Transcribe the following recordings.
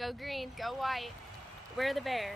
Go green. Go white. Wear the bear.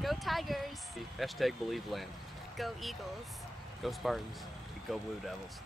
Go Tigers. Hashtag believe land. Go Eagles. Go Spartans. Go Blue Devils.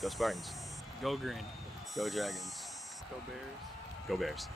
Go Spartans. Go green. Go Dragons. Go Bears. Go Bears.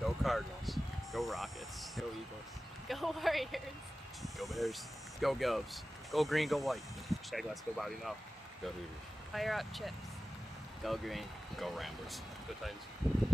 Go Cardinals. Go Rockets. Go Eagles. Go Warriors. Go Bears. Go Govs. Go green, go white. Hashtag let's go Bobby now. Go Hooters. Fire up chips. Go green. Go Ramblers. Go Titans.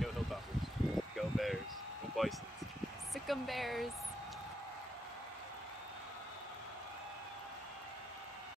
Go Hilltoppers. Go Bears. Go Bisons. Sick 'em Bears.